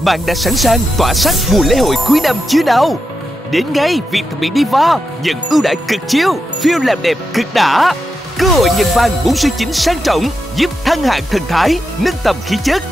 bạn đã sẵn sàng tỏa sắc mùa lễ hội cuối năm chưa nào? Đến ngay Việt Thẩm mỹ Diva nhận ưu đãi cực chiếu, phiêu làm đẹp cực đã. Cơ hội nhận vàng bốn số chín sang trọng giúp thăng hạng thần thái, nâng tầm khí chất.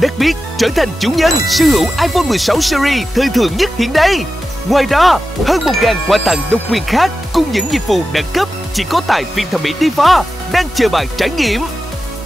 Đặc biệt trở thành chủ nhân sở hữu iPhone 16 series thời thượng nhất hiện nay. Ngoài ra, hơn 1.000 quà tặng độc quyền khác cùng những dịch vụ đẳng cấp chỉ có tại Việt Thẩm mỹ Diva đang chờ bạn trải nghiệm.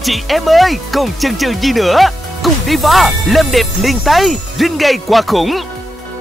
Chị em ơi, còn chần chừ gì nữa? Cùng Diva làm đẹp liền tay, rinh Gay qua khủng.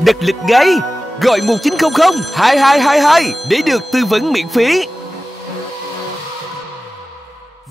Đặt lịch ngay, gọi 1900 2222 để được tư vấn miễn phí.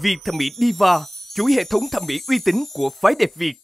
Việt Thẩm mỹ Diva, chuỗi hệ thống thẩm mỹ uy tín của phái đẹp Việt